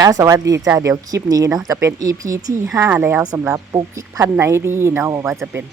จ้าสวัสดีจ้าเดี๋ยวคลิปนี้เนาะจะเป็น EP ที่ 5 แล้วสำหรับปลูกพริกพันธุ์ไหนดีเนาะบอกว่าจะเป็น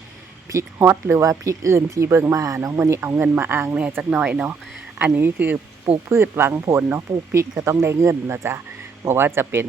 พริกฮอตหรือว่าพริกอื่นที่เบิ่งมาเนาะมื่อนี้เอาเงินมาอ้างแน่จักหน่อยเนาะอันนี้คือปลูกพืชหวังผลเนาะปลูกพริกก็ต้องได้เงินนะจ๊ะบอกว่าจะเป็น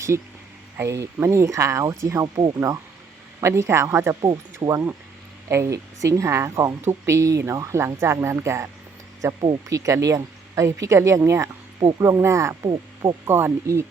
พริกไอ้มะนีขาวที่เฮาปลูกเนาะมะนีขาวเฮาจะปลูกช่วงไอ้สิงหาของทุกปีเนาะหลังจากนั้นก็จะปลูกพริกกะเลียงเอ้พริกกะเลียงเนี่ย ปลูกล่วงหน้า ปลูกปลูกก่อนอีก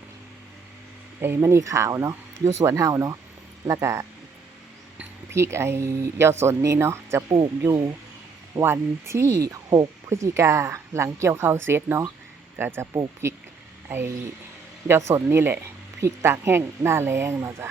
ไอ้มะนีขาวเนาะอยู่สวนเฮาเนาะแล้วก็พริกไอ้ยอดสนนี่เนาะจะปลูกอยู่วันที่หกพฤศจิกาหลังเกี่ยวข้าวเสร็จเนาะก็จะปลูกพริกไอ้ยอดสนนี่แหละพริกตากแห้งหน้าแรงเนาะจ้ะ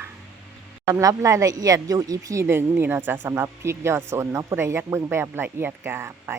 สำหรับรายละเอียดอยู่ EP หนึ่งนี่เนาะจ้ะสำหรับพริกยอดสนเนาะผู้ใดอยากเบิ่งแบบละเอียดกาไป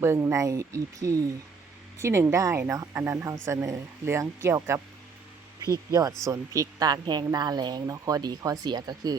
เบิ่งใน EP ที่หนึ่งได้เนาะอันนั้นเราเสนอเรื่องเกี่ยวกับพริกยอดสนพริกตากแห้งหน้าแรงเนาะข้อดีข้อเสียก็คือ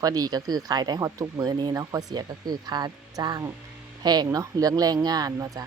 ข้อดีก็คือขายได้ฮอตทุกมื้อนี้เนาะข้อเสียก็คือค่าจ้างแพงเนาะเรื่องแรงงานเนาะจ้ะ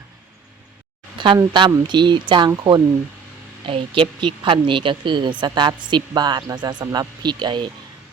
ขั้นต่ำที่จ้างคนไอ้เก็บพริกพันนี้ก็คือสตาร์ทสิบบาทเนาะจ้ะสำหรับพริกไอ้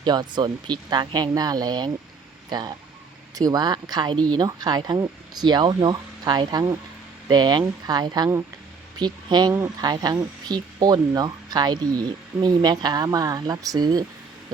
ยอดสนพริกตากแห้งหน้าแล้งก็ถือว่าขายดีเนาะขายทั้งเขียวเนาะขายทั้ง แดง ขายทั้งพริกแห้ง ขายทั้งพริกป่นเนาะ ขายดี มีแม่ค้ามารับซื้อ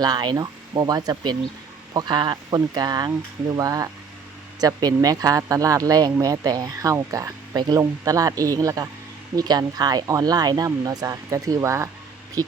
หลายเนาะบอกว่าจะเป็นพ่อค้าคนกลาง หรือว่าจะเป็นแม่ค้าตลาดแรงแม้แต่เฮากะ ไปลงตลาดเองแล้วก็มีการขายออนไลน์นํเนาะจ้ะก็ถือว่าพริก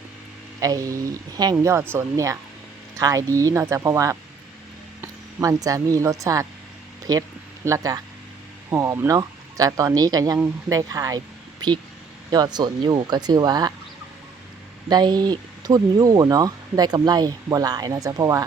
ไอแห้งยอดสนเนี่ย ขายดีเนาะจ้ะเพราะว่า มันจะมีรสชาติเผ็ดแล้วก็หอมเนาะ ก็ตอนนี้ก็ยังได้ขายพริกยอดสนอยู่ก็ชื่อว่า ได้ทุนอยู่เนาะได้กำไรบ่หลายเนาะจ้ะเพราะว่า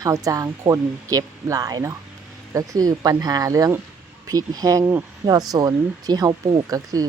เฮาจ้างคนเก็บหลายเนาะก็คือปัญหาเรื่องพริกแห้งยอดสนที่เฮาปลูกก็คือ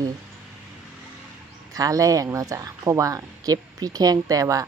ค่าแรงเนาะจ้ะเพราะว่าเก็บพริกแห้งแต่ว่า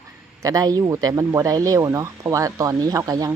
ก็ได้อยู่แต่มันบ่ได้เร็วเนาะเพราะว่าตอนนี้เฮาก็ยัง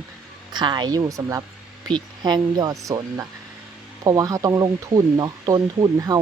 ขายอยู่สำหรับพริกแห้งยอดสนน่ะ เพราะว่าเขาต้องลงทุนเนาะต้นทุนเฮา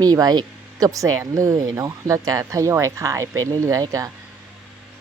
มีไว้เกือบแสนเลยเนาะแล้วก็ทยอยขายไปเรื่อยๆก็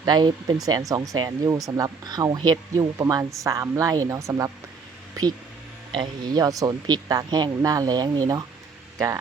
ได้เป็นแสนสองแสนอยู่สำหรับเฮาเฮ็ดอยู่ประมาณสามไร่เนาะสำหรับพริกไอ้ยอดสนพริกตากแห้งหน้าแล้งนี่เนาะก็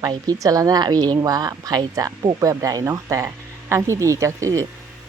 ไปพิจารณาเองว่าใครจะปลูกแบบใดเนาะแต่ทางที่ดีก็คือ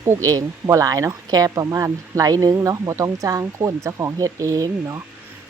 ปลูกเองบ่หลายเนาะแค่ประมาณไหลนึงเนาะบ่ต้องจ้างคนเจ้าของเฮ็ดเองเนาะ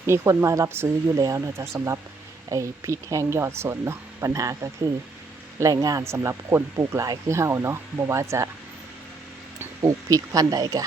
มีคนมารับซื้ออยู่แล้วเนาะจ้ะสำหรับไอ้พริกแห้งยอดสนเนาะปัญหาก็คือแรงงานสำหรับคนปลูกหลายคือเฮาเนาะบ่ว่าจะปลูกพริกพันธุ์ใดกะ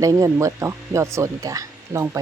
ได้เงินหมดเนาะยอดสนกะลองไป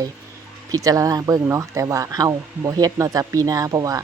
พิจารณาเบิ่งเนาะแต่ว่าเฮาบ่เฮ็ดเนาะจะปีหน้าเพราะว่า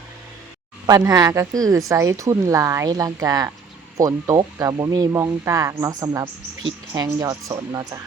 ปัญหาก็คือใช้ทุนหลายแล้วก็ฝนตกกับบ่มีมองตากเนาะสำหรับพริกแห้งยอดสนเนาะจ้ะ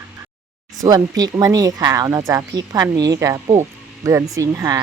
ส่วนพริกมะนี่ขาวเนาะจ้ะพริกพันธุ์นี้ก็ปลูก เดือนสิงหา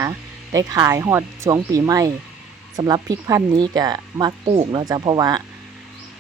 ได้ขายฮอดช่วงปีใหม่สำหรับพริกพันธุ์นี้ก็มักปลูกเนาะจ้ะเพราะว่า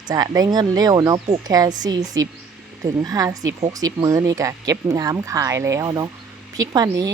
จะได้เงินเร็วเนาะปลูกแค่ 40 ถึง 50 60 มื้อนี่ก็เก็บงามขายแล้วเนาะพริกพันธุ์นี้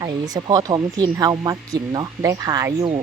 ไอเฉพาะท้องถิ่นเฮามักกินเนาะได้ขายอยู่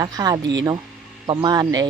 ราคาดีเนาะประมาณไอ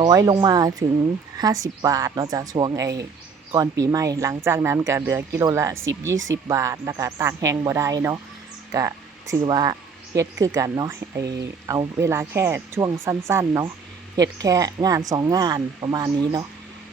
ร้อยลงมาถึง 50 บาทเนาะจากช่วงไอ ก่อนปีใหม่หลังจากนั้นก็เหลือกิโลละ 10 20 บาทแล้วก็ตากแห้งบ่ได้เนาะก็ถือว่าเฮ็ดคือกันเนาะไอเอาเวลาแค่ช่วงสั้นๆเนาะเฮ็ดแค่งานสองงานประมาณนี้เนาะ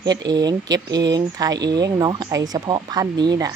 เฮ็ดเองเก็บเองขายเองเนาะไอเฉพาะพันนี้น่ะ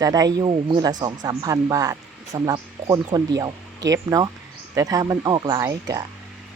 จะได้อยู่มือละสองสามพันบาทสำหรับคนคนเดียวเก็บเนาะแต่ถ้ามันออกหลายก็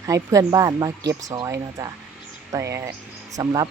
ให้เพื่อนบ้านมาเก็บซอยเนาะจ้ะแต่สำหรับ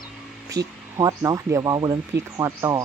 พริก ฮอตเนาะเดี๋ยวเว่าเรื่องพริกฮอตต่อ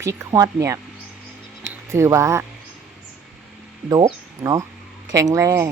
พริกฮอตเนี่ย ถือว่าดกเนาะแข็งแรง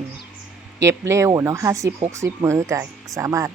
เก็บเร็วเนาะห้าสิบหกสิบมื้อก็สามารถ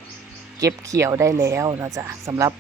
เก็บเขียวได้แล้วเนาะจ้ะสำหรับ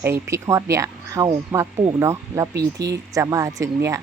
ไอ้พริกฮอตเนี่ยเฮามากปลูกเนาะแล้วปีที่จะมาถึงเนี่ย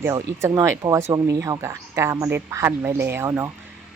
เดี๋ยวอีกจังหน่อยเพราะว่าช่วงนี้เฮากะกาเมล็ดพันธุ์ไว้แล้วเนาะ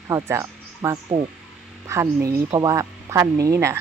เฮาจะมากปลูกพันธุ์นี้ เพราะว่าพันธุ์นี้น่ะ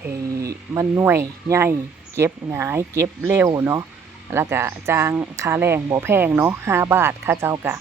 ไอ้มันหน่วยใหญ่เก็บง่ายเก็บเร็วเนาะแล้วก็จ้างค่าแรงบ่แพงเนาะห้าบาทค่าเจ้าก็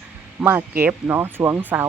มาเก็บเนาะช่วงเสา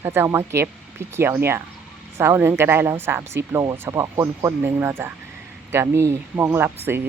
ข้าเจ้ามาเก็บพี่เขียวเนี่ยเสาหนึ่งก็ได้แล้วสามสิบโล เฉพาะคนคนหนึ่งเนาะจ้ะก็มีมองรับซื้อ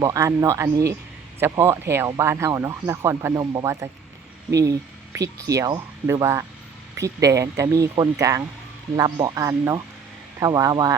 บ่อันเนาะอันนี้ เฉพาะแถวบ้านเฮาเนาะนครพนมบอกว่าจะมีพริกเขียวหรือว่าพริกแดงก็มีคนกลางรับบ่อันเนาะถ้าว่าว่า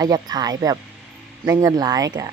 ถ้าอยากขายแบบได้เงินหลายก็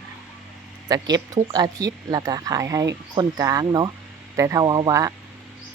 จะเก็บทุกอาทิตย์แล้วก็ขายให้คนกลางเนาะแต่ถ้าว่าว่า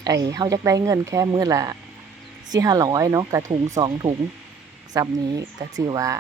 ไอ้เฮาอยากได้เงินแค่มื้อละสี่ห้าร้อยเนาะกระถุงสองถุงซับนี้ก็ชื่อว่า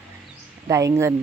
ได้เงิน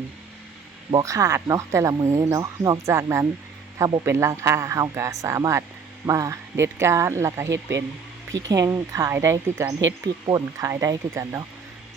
บ่ขาดเนาะแต่ละมื้อเนาะนอกจากนั้นถ้าบ่เป็นราคาเฮาก็สามารถมาเด็ดการแล้วก็เฮ็ดเป็นพริกแห้งขายได้คือกันเฮ็ดพริกป่นขายได้คือกันเนาะ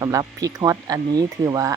สำหรับพริกฮอตอันนี้ถือว่า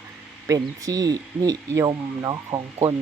เป็นที่นิยมเนาะของคน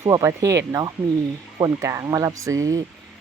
ทั่วประเทศเนาะมีคนกลางมารับซื้อ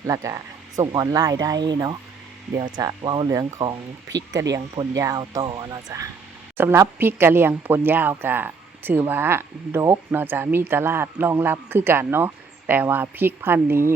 แล้วก็ส่งออนไลน์ได้เนาะเดี๋ยวจะเว้าเรื่องของพริกกระเลียงผลยาวต่อเนาะจ้ะสำหรับพริกกระเลียงผลยาวก็ถือว่าดกเนาะจ้ะมีตลาดรองรับคือกันเนาะแต่ว่าพริกพันธุ์นี้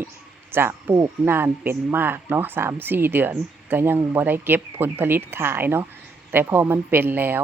จะปลูกนานเป็นมากเนาะสามสี่เดือน ก็ยังบ่ได้เก็บผลผลิตขายเนาะแต่พอมันเป็นแล้ว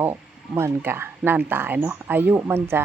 มันก็นานตายเนาะอายุมันจะ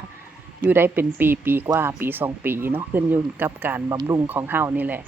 อยู่ได้เป็นปีปีกว่าปีสองปีเนาะขึ้นอยู่กับการบำรุงของเฮานี่แหละ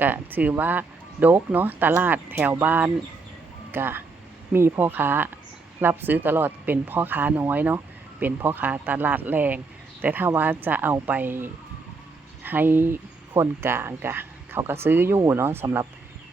ก็ถือว่าโดกเนาะตลาดแถวบ้านก็มีพ่อค้ารับซื้อตลอดเป็นพ่อค้าน้อยเนาะเป็นพ่อค้าตลาดแรง แต่ถ้าว่าจะเอาไปให้คนกลางกะเขาก็ซื้ออยู่เนาะสำหรับ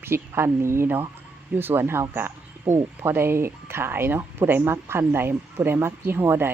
พริกพันธุ์นี้เนาะอยู่สวนเฮากะ ปลูกพอได้ขายเนาะผู้ใดมักพันธุ์ใดผู้ใดมักยี่ห้อใด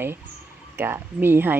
กะมีให้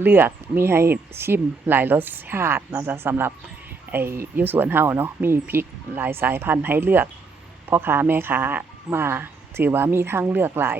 เลือกมีให้ชิมหลายรสชาตินะจ้ะสำหรับไอ้ยูสวนเฮาเนาะมีพริกหลายสายพันธุ์ให้เลือกพ่อค้าแม่ค้ามาถือว่ามีทางเลือกหลาย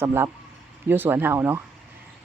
สำหรับยูสวนเฮาเนาะ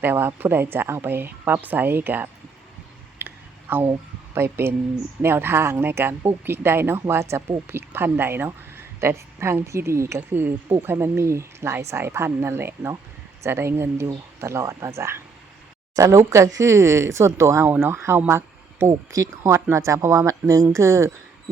แต่ว่าผู้ใดจะเอาไปปรับใช้กับเอาไปเป็นแนวทางในการปลูกพริกได้เนาะว่าจะปลูกพริกพันธุ์ใดเนาะ แต่ทางที่ดีก็คือปลูกให้มันมีหลายสายพันธุ์นั่นแหละเนาะจะได้เงินอยู่ตลอดนะจ้ะสรุปก็คือส่วนตัวเฮาเนาะเฮามักปลูกพริกฮอตเนาะจ้ะเพราะว่าหนึ่งคือ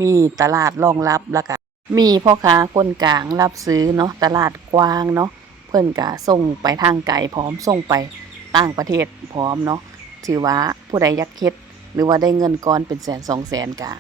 มีตลาดรองรับแล้วก็มีพ่อค้าคนกลางรับซื้อเนาะตลาดกว้างเนาะเพิ่อนก็ส่งไปทางไกลพร้อมส่งไปต่างประเทศพร้อมเนาะถือว่าผู้ใดยากเฮ็ดหรือว่าได้เงินก้อนเป็นแสนสองแสนกะ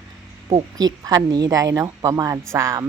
ปลูกพริกพันธุ์นี้ได้เนาะประมาณสาม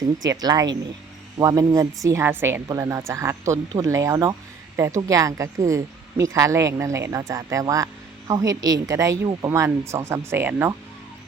ถึงเจ็ดไร่นี่ ว่ามันเงินสี่ห้าแสนพนละเนาะจะหักต้นทุนแล้วเนาะแต่ทุกอย่างก็คือมีค่าแรงนั่นแหละเนาะจ้ะแต่ว่าเฮาเฮ็ดเองก็ได้อยู่ประมาณสองสามแสนเนาะ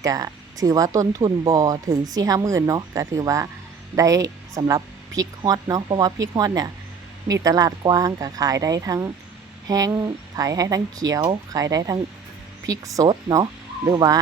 ก็ถือว่าต้นทุนบ่ถึงสี่ห้าหมื่นเนาะก็ถือว่าได้สำหรับพริกฮอตเนาะเพราะว่าพริกฮอตเนี่ยมีตลาดกว้างก็ขายได้ทั้งแห้งขายให้ทั้งเขียว ขายได้ทั้งพริกสดเนาะหรือว่า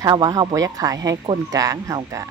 ถ้าว่าเฮาบ่อยากขายให้คนกลางเฮาก็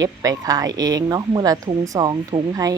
ก็บไปขายเองเนาะมื้อละถุงสองถุงให้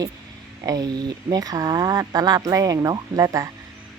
ไอ้แม่ค้าตลาดแรงเนาะแล้วแต่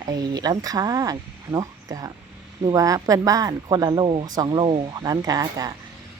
ไอ้ร้านค้าเนาะก็หรือว่าเพื่อนบ้านคนละโลสองโลร้านค้าก็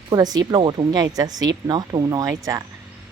ผู้ละ10โลถุงใหญ่จะ10เนาะถุงน้อยจะ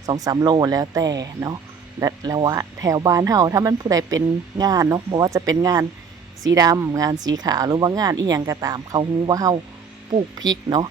สองสามโลแล้วแต่เนาะและแล้วว่าแถวบ้านเฮาถ้ามันผู้ใดเป็นงานเนาะบ่ว่าจะเป็นงานสีดำงานสีขาวหรือว่างานอีหยังก็ตาม เขาฮู้ว่าเฮาปลูกพริกเนาะ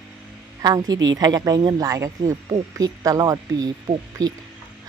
ทางที่ดีถ้าอยากได้เงินหลายก็คือปลูกพริกตลอดปีปลูกพริก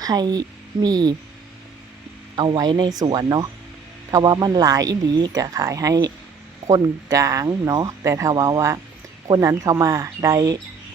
ให้มีเอาไว้ในสวนเนาะถ้าว่ามันหลายอีหลีก็ขายให้คนกลางเนาะแต่ถ้าว่าว่า คนนั้นเข้ามาได้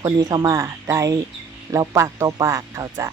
คนนี้เข้ามาได้แล้วปากต่อปากเขาจะ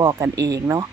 บอกกันเองเนาะ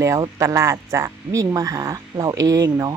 แล้วตลาดจะวิ่งมาหาเราเองเนาะ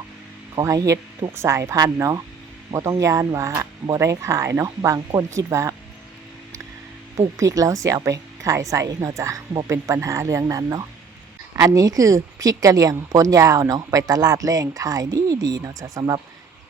ขอให้เฮ็ดทุกสายพันธุ์เนาะบ่ต้องย่านว่าบ่ได้ขายเนาะบางคนคิดว่า ปลูกพริกแล้วเสิเอาไปขายใส่เนาะจ้ะบ่เป็นปัญหาเรื่องนั้นเนาะอันนี้คือพริกกะเหรี่ยงพ้นยาวเนาะไปตลาดแรงขายดีดีเนาะจ้ะสำหรับ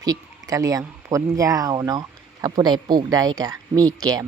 พริกกะเหรี่ยงพ้นยาวเนาะถ้าผู้ใดปลูกได้ก็มีแกม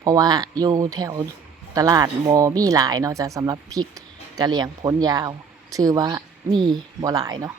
เพราะว่าอยู่แถวตลาดบ่มีหลายเนาะจ้ะสำหรับพริกกะเหรี่ยงพ้นยาวชื่อว่ามีบ่หลายเนาะ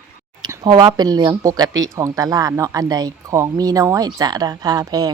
เพราะว่าเป็นเรื่องปกติของตลาดเนาะอันใดของมีน้อยจะราคาแพง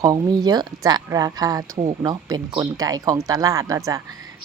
ของมีเยอะจะราคาถูกเนาะเป็นกลไกของตลาดเนาะจ้ะ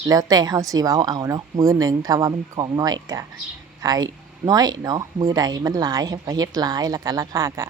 แล้วแต่เฮาสิเว้าเอาเนาะมือหนึ่งถ้าว่ามันของน้อยก็ขายน้อยเนาะมือใดมันหลายก็เฮ็ดหลายแล้วก็ราคาก็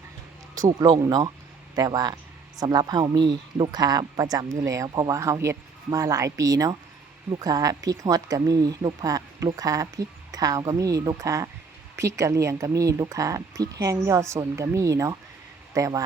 ถูกลงเนาะแต่ว่าสำหรับเฮามีลูกค้าประจำอยู่แล้ว เพราะว่าเฮาเฮ็ดมาหลายปีเนาะลูกค้าพริกฮอตก็มีลูกค้าลูกค้าพริกขขาวก็มีลูกค้าพริกกะเหรี่ยงก็มีลูกค้าพริกแห้งยอดสนก็มีเนาะแต่ว่า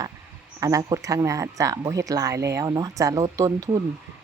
อนาคตข้างหน้าจะบ่เฮ็ดหลายแล้วเนาะจะลดต้นทุน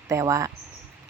แต่ว่า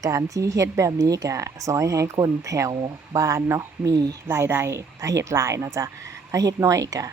การที่เฮ็ดแบบนี้ก็ซอยให้คนแถวบ้านเนาะมีรายได้ถ้าเฮ็ดหลายเนาะจ้ะถ้าเฮ็ดน้อยก็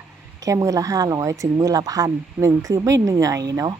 แค่มือละ500ถึงมือละพันหนึ่งคือไม่เหนื่อยเนาะ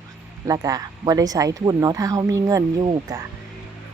แล้วก็บ่ได้ใช้ทุนเนาะถ้าเฮามีเงินอยู่ก็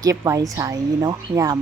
เก็บไว้ใช้เนาะยาม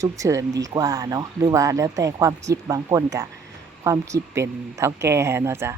ฉุกเฉินดีกว่าเนาะหรือว่าแล้วแต่ความคิดบางคนก็ความคิดเป็นเฒ่าแก่เนาะจ้ะ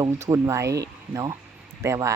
ลงทุนไว้เนาะ แต่ว่า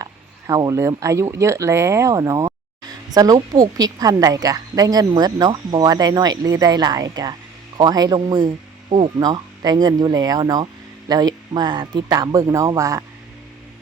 เฮาเริ่มอายุเยอะแล้วเนาะสรุปปลูกพริกพันธุ์ใดกะ ได้เงินเมดเนาะบ่ว่าได้น้อยหรือได้หลายกะ ขอให้ลงมือปลูกเนาะได้เงินอยู่แล้วเนาะแล้วมาติดตามเบิ่งเนาะว่า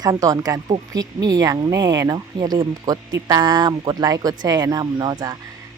ขั้นตอนการปลูกพริกมีอย่างแน่เนาะอย่าลืมกดติดตามกดไลค์กดแชร์นำเนาะจ้ะ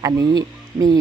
อันนี้มี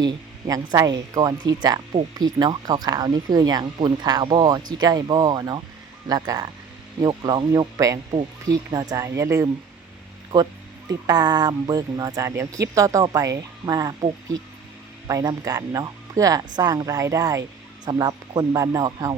อย่างใส่ก่อนที่จะปลูกพริกเนาะขาวๆนี่คืออย่างปูนขาวบ่อขี้ไก่บ่อเนาะแล้วก็ ยกหลองยกแปลงปลูกพริกเนาะจ้ะอย่าลืม กดติดตามเบิ่งเนาะจ้ะเดี๋ยวคลิปต่อๆไปมาปลูกพริกไปนำกันเนาะเพื่อสร้างรายได้สำหรับคนบ้านนอกเฮา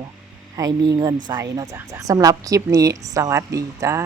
ให้มีเงินใสเนาะจ้ะจ้ะสำหรับคลิปนี้สวัสดีจ้า